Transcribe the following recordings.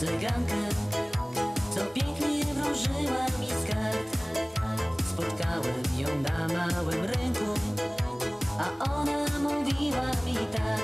cygankę Co pięknie wróżyła mi z kart Spotkałem ją na małym rynku A ona mówiła mi tak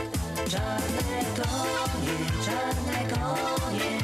Czarne konie, czarne konie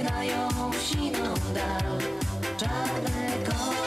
Gnają w siną dal. Czarne konie,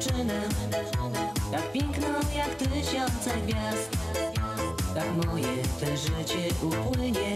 dziewczynę. Tak piękną jak tysiące gwiazd. Tak moje te życie upłynie.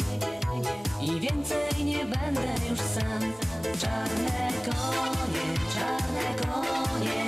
I więcej nie będę już sam. Czarne konie, czarne konie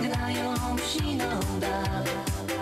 Gnają w siną dal.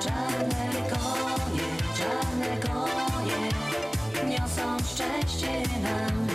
Czarne konie, czarne konie Niosą szczęście nam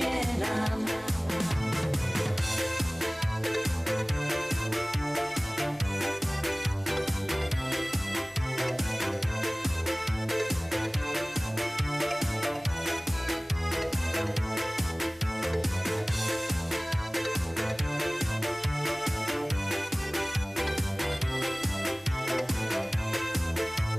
szczęście nam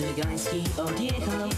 cygański odjechał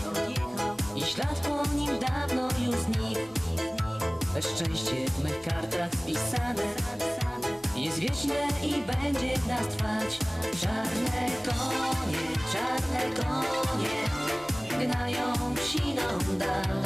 I ślad po nim dawno już znikł. Szczęście w mych kartach wpisane Jest wieczne i będzie nas trwać. Czarne konie, czarne konie Gnają w siną dal.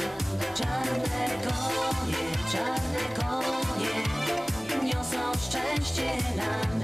Czarne konie, czarne konie Niosą szczęście nam.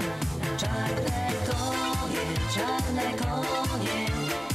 Czarne konie, czarne konie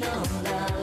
w siną dal Czarne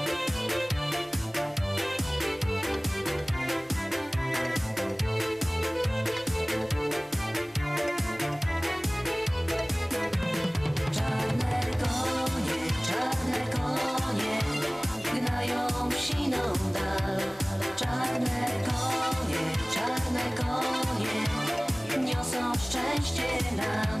szczęście nam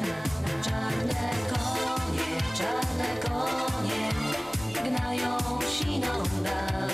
Czarne konie, czarne konie Gnają siną dal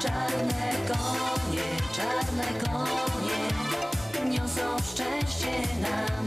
Czarne konie, czarne konie Niosą szczęście nam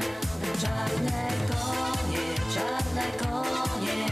Czarne konie, czarne konie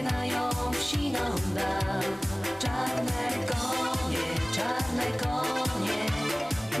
Gnają siną dal Czarne konie, czarne konie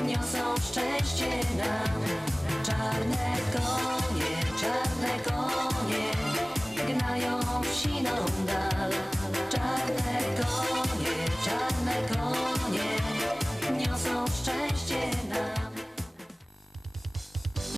Niosą szczęście nam しなんだ